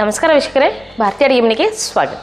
ನಮಸ್ಕಾರ ವೀಕ್ಷಕರೇ, ಭಾರತೀಯ ಅಡುಗೆ ಮನೆಗೆ ಸ್ವಾಗತ.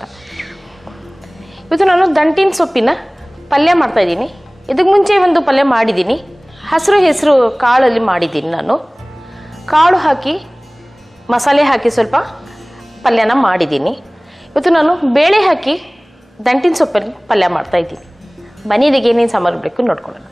ಇವತ್ತು ನಾನು ದಂಟಿನ ಸೊಪ್ಪಿನ ಪಲ್ಯ ಮಾಡ್ತಾ ಇದ್ದೀನಿ. ಇದಕ್ಕೆ ಮುಂಚೆ ಒಂದು ಪಲ್ಯ ಮಾಡಿದ್ದೀನಿ. ಹಸಿರು ಹೆಸರು ಕಾಳಲ್ಲಿ ಮಾಡಿದ್ದೀನಿ ನಾನು. ಕಾಳು ಹಾಕಿ, ಮಸಾಲೆ ಹಾಕಿ ಸ್ವಲ್ಪ ಪಲ್ಯನ ಮಾಡಿದ್ದೀನಿ. ಇವತ್ತು ನಾನು ಬೇಳೆ ಹಾಕಿ ದಂಟಿನ ಸೊಪ್ಪಲ್ಲಿ ಪಲ್ಯ ಮಾಡ್ತಾಯಿದ್ದೀನಿ ಬನ್ನಿ, ಇದಕ್ಕೆ ಏನೇನು ಸಾಂಬಾರು ಬೇಕು ನೋಡ್ಕೊಳ್ಳೋಣ.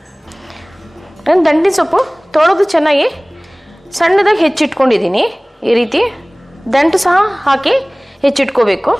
ನಾನು ದಂಟಿನ ಸೊಪ್ಪು ತೊಳೆದು ಚೆನ್ನಾಗಿ ಸಣ್ಣದಾಗಿ ಹೆಚ್ಚಿಟ್ಕೊಂಡಿದ್ದೀನಿ. ಈ ರೀತಿ ದಂಟು ಸಹ ಹಾಕಿ ಹೆಚ್ಚಿಟ್ಕೋಬೇಕು.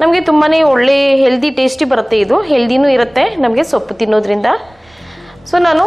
ನಮಗೆ ತುಂಬಾ ಒಳ್ಳೆ ಹೆಲ್ದಿ ಟೇಸ್ಟಿ ಬರುತ್ತೆ ಇದು. ಹೆಲ್ದಿನೂ ಇರುತ್ತೆ ನಮಗೆ ಸೊಪ್ಪು ತಿನ್ನೋದ್ರಿಂದ. ಸೊ ನಾನು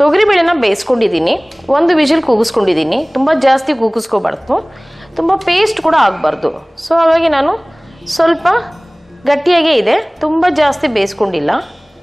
ತೊಗರಿಬೇಳೆನ ಬೇಯಿಸ್ಕೊಂಡಿದ್ದೀನಿ. ಒಂದು ವಿಜಿಲ್ ಕೂಗಿಸ್ಕೊಂಡಿದ್ದೀನಿ. ತುಂಬ ಜಾಸ್ತಿ ಕೂಗಿಸ್ಕೋಬಾರ್ದು. ತುಂಬ ಪೇಸ್ಟ್ ಕೂಡ ಆಗಬಾರ್ದು. ಸೊ ಹಾಗಾಗಿ ನಾನು ಸ್ವಲ್ಪ ಗಟ್ಟಿಯಾಗೇ ಇದೆ. ತುಂಬ ಜಾಸ್ತಿ ಬೇಯಿಸ್ಕೊಂಡಿಲ್ಲ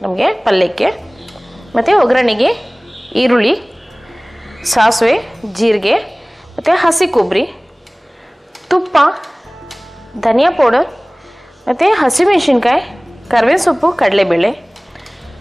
ನಮಗೆ ಪಲ್ಯಕ್ಕೆ. ಮತ್ತು ಒಗ್ಗರಣೆಗೆ ಈರುಳ್ಳಿ, ಸಾಸಿವೆ, ಜೀರಿಗೆ, ಮತ್ತು ಹಸಿ ಕೊಬ್ಬರಿ. ತುಪ್ಪ, ಧನಿಯಾ ಪೌಡರ್, ಮತ್ತು ಹಸಿಮೆಣಸಿನ್ಕಾಯಿ ಕರಿಬೇವು ಸೊಪ್ಪು, ಕಡಲೆಬೇಳೆ,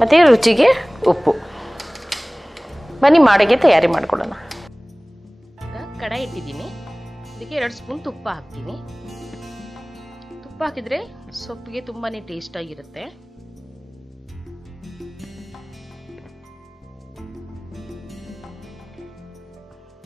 ಮತ್ತು ರುಚಿಗೆ ಉಪ್ಪು. ಬನ್ನಿ ಮಾಡಿಗೆ ತಯಾರಿ ಮಾಡಿಕೊಡೋಣ ಕಡಾಯಿ ಇಟ್ಟಿದ್ದೀನಿ. ಇದಕ್ಕೆ ಎರಡು ಸ್ಪೂನ್ ತುಪ್ಪ ಹಾಕ್ತೀನಿ. ತುಪ್ಪ ಹಾಕಿದರೆ ಸೊಪ್ಪಿಗೆ ತುಂಬಾ ಟೇಸ್ಟ್ ಆಗಿರುತ್ತೆ.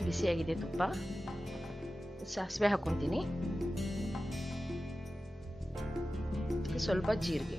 ಬಿಸಿಯಾಗಿದೆ ತುಪ್ಪ. ಸಾಸಿವೆ ಹಾಕೊತೀನಿ. ಸ್ವಲ್ಪ ಜೀರಿಗೆ.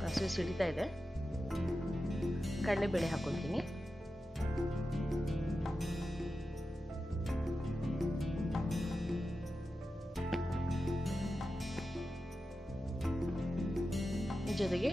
ಸಾಸಿವೆ ಸಿಡಿತಾ ಇದೆ. ಕಡಲೆಬೇಳೆ ಹಾಕೊತೀನಿ. ಜೊತೆಗೆ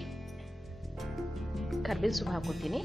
ಕರ್ಬೇವು ಸೊಪ್ಪು ಹಾಕೋತೀನಿ.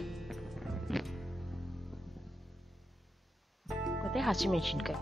ಮತ್ತು ಹಸಿಮೆಣಸಿನ್ಕಾಯಿ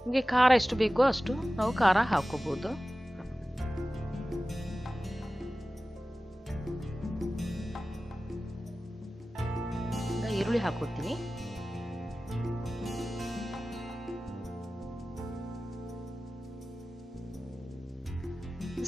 ನಿಮಗೆ ಖಾರ ಎಷ್ಟು ಬೇಕೋ ಅಷ್ಟು ನಾವು ಖಾರ ಹಾಕೋಬೋದು. ಈರುಳ್ಳಿ ಹಾಕೋತೀನಿ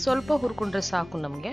ಸ್ವಲ್ಪ ಹುರ್ಕೊಂಡ್ರೆ ಸಾಕು ನಮಗೆ.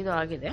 ಇದು ಆಗಿದೆ.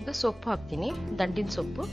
ಈಗ ಸೊಪ್ಪು ಹಾಕ್ತೀನಿ ದಂಟಿನ ಸೊಪ್ಪು.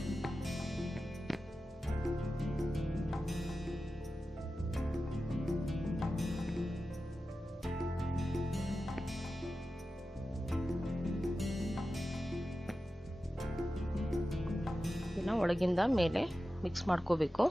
ಇದನ್ನ ಒಳಗಿಂದ ಮೇಲೆ ಮಿಕ್ಸ್ ಮಾಡ್ಕೋಬೇಕು.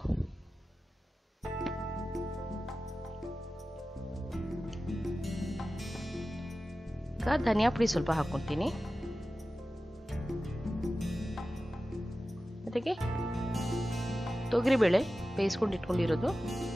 ಧನಿಯಾ ಪುಡಿ ಸ್ವಲ್ಪ ಹಾಕೊತೀನಿ ಜೊತೆಗೆ ತೊಗರಿಬೇಳೆ ಬೇಯಿಸ್ಕೊಂಡು ಇಟ್ಕೊಂಡಿರೋದು,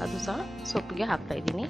ಅದು ಸಹ ಸೊಪ್ಪಿಗೆ ಹಾಕ್ತಾ ಇದ್ದೀನಿ.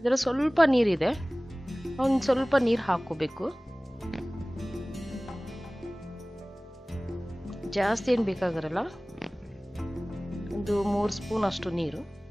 ಇದರ ಸ್ವಲ್ಪ ನೀರಿದೆ, ಒಂದು ಸ್ವಲ್ಪ ನೀರು ಹಾಕೋಬೇಕು ಜಾಸ್ತಿ ಏನು ಬೇಕಾಗಿರಲ್ಲ ಒಂದು ಮೂರು ಸ್ಪೂನ್ ಅಷ್ಟು ನೀರು.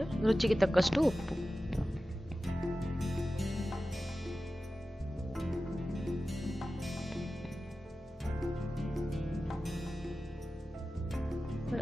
ರುಚಿಗೆ ತಕ್ಕಷ್ಟು ಉಪ್ಪು.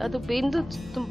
ಅದು ಬೆಂದು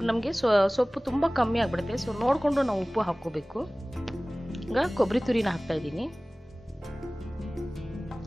ನಮಗೆ ಸೊಪ್ಪು ತುಂಬ ಕಮ್ಮಿ ಆಗ್ಬಿಡುತ್ತೆ. ಸೊ ನೋಡಿಕೊಂಡು ನಾವು ಉಪ್ಪು ಹಾಕ್ಕೋಬೇಕು. ಈಗ ಕೊಬ್ಬರಿ ತುರಿನ ಹಾಕ್ತಾ ಇದ್ದೀನಿ.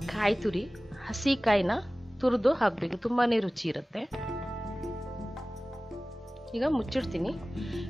ಕಾಯಿ ತುರಿ, ಹಸಿ ಕಾಯಿನ ತುರಿದು ಹಾಕಬೇಕು. ತುಂಬಾ ರುಚಿ ಇರುತ್ತೆ. ಈಗ ಮುಚ್ಚಿಡ್ತೀನಿ.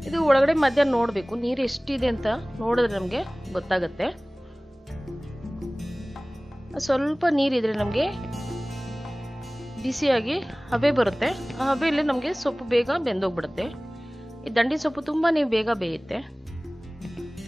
ಇದು ಒಳಗಡೆ ಮಧ್ಯ ನೋಡಬೇಕು. ನೀರು ಎಷ್ಟಿದೆ ಅಂತ ನೋಡಿದ್ರೆ ನಮಗೆ ಗೊತ್ತಾಗುತ್ತೆ. ಸ್ವಲ್ಪ ನೀರಿದ್ರೆ ನಮಗೆ ಬಿಸಿಯಾಗಿ ಹಬೆ ಬರುತ್ತೆ. ಆ ಹಬೆಯಲ್ಲಿ ನಮಗೆ ಸೊಪ್ಪು ಬೇಗ ಬೆಂದೋಗ್ಬಿಡುತ್ತೆ. ಈ ದಂಡಿ ಸೊಪ್ಪು ತುಂಬ ಬೇಗ ಬೇಯುತ್ತೆ.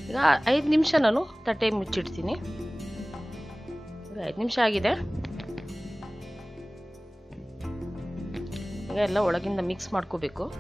ಈಗ ಐದು ನಿಮಿಷ ನಾನು ತಟ್ಟೆ ಮುಚ್ಚಿಡ್ತೀನಿ. ಈಗ ಐದು ನಿಮಿಷ ಆಗಿದೆ. ಈಗ ಎಲ್ಲ ಒಳಗಿಂದ ಮಿಕ್ಸ್ ಮಾಡ್ಕೋಬೇಕು.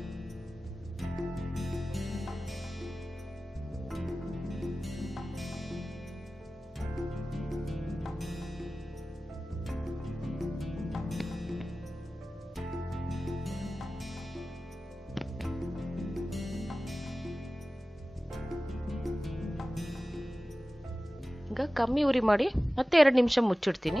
ಈಗ ಕಮ್ಮಿ ಉರಿ ಮಾಡಿ ಮತ್ತೆ ಎರಡು ನಿಮಿಷ ಮುಚ್ಚಿಡ್ತೀನಿ.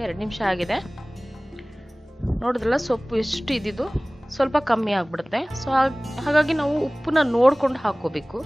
ಎರಡು ನಿಮಿಷ ಆಗಿದೆ. ನೋಡಿದ್ರಲ್ಲ ಸೊಪ್ಪು ಎಷ್ಟು ಇದ್ದಿದ್ದು? ಸ್ವಲ್ಪ ಕಮ್ಮಿ ಆಗ್ಬಿಡುತ್ತೆ. ಸೊ ಹಾಗಾಗಿ ನಾವು ಉಪ್ಪನ್ನ ನೋಡ್ಕೊಂಡು ಹಾಕೋಬೇಕು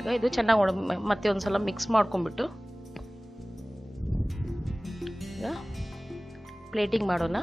ಈಗ ಇದು ಚೆನ್ನಾಗಿ ಮತ್ತೆ ಒಂದ್ಸಲ ಮಿಕ್ಸ್ ಮಾಡ್ಕೊಂಡ್ಬಿಟ್ಟು. ಈಗ ಪ್ಲೇಟಿಂಗ್ ಮಾಡೋಣ.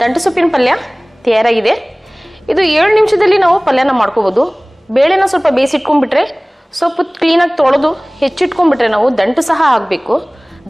ದಂಟು ಸೊಪ್ಪಿನ ಪಲ್ಯ ತಯಾರಾಗಿದೆ. ಇದು ಏಳು ನಿಮಿಷದಲ್ಲಿ ನಾವು ಪಲ್ಯನ ಮಾಡ್ಕೋಬೋದು. ಬೇಳೆನ ಸ್ವಲ್ಪ ಬೇಯಿಸಿಟ್ಕೊಂಡ್ಬಿಟ್ರೆ, ಸೊಪ್ಪು ಕ್ಲೀನಾಗಿ ತೊಳೆದು ಹೆಚ್ಚಿಟ್ಕೊಂಡ್ಬಿಟ್ರೆ ನಾವು ದಂಟು ಸಹ ಆಗಬೇಕು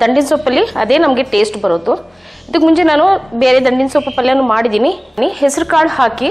ದಂಡಿನ ಸೊಪ್ಪಲ್ಲಿ ಅದೇ ನಮಗೆ ಟೇಸ್ಟ್ ಬರೋದು. ಇದಕ್ಕೆ ಮುಂಚೆ ನಾನು ಬೇರೆ ದಂಡಿನ ಸೊಪ್ಪು ಪಲ್ಯನೂ ಮಾಡಿದ್ದೀನಿ. ಹೆಸರು ಕಾಳು ಹಾಕಿ,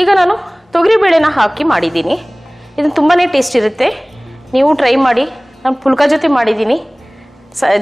ಈಗ ನಾನು ತೊಗರಿ ಬೇಳೆನ ಹಾಕಿ ಮಾಡಿದ್ದೀನಿ. ಇದನ್ನು ತುಂಬಾ ಟೇಸ್ಟ್ ಇರುತ್ತೆ. ನೀವು ಟ್ರೈ ಮಾಡಿ. ನಾನು ಪುಲ್ಕ ಜೊತೆ ಮಾಡಿದ್ದೀನಿ.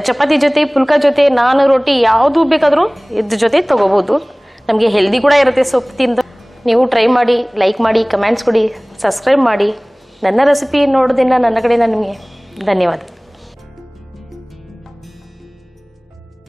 ಚಪಾತಿ ಜೊತೆ, ಪುಲ್ಕ ಜೊತೆ, ನಾನು ರೊಟ್ಟಿ ಯಾವುದು ಬೇಕಾದರೂ ಇದ್ರ ಜೊತೆ ತಗೋಬೋದು. ನಮಗೆ ಹೆಲ್ದಿ ಕೂಡ ಇರುತ್ತೆ ಸೊಪ್ಪು ತಿಂದು. ನೀವು ಟ್ರೈ ಮಾಡಿ ಲೈಕ್ ಮಾಡಿ ಕಮೆಂಟ್ಸ್ ಕೊಡಿ ಸಬ್ಸ್ಕ್ರೈಬ್ ಮಾಡಿ. ನನ್ನ ರೆಸಿಪಿ ನೋಡೋದಿಲ್ಲ ನನ್ನ ಕಡೆಯಿಂದ ನಿಮಗೆ ಧನ್ಯವಾದ.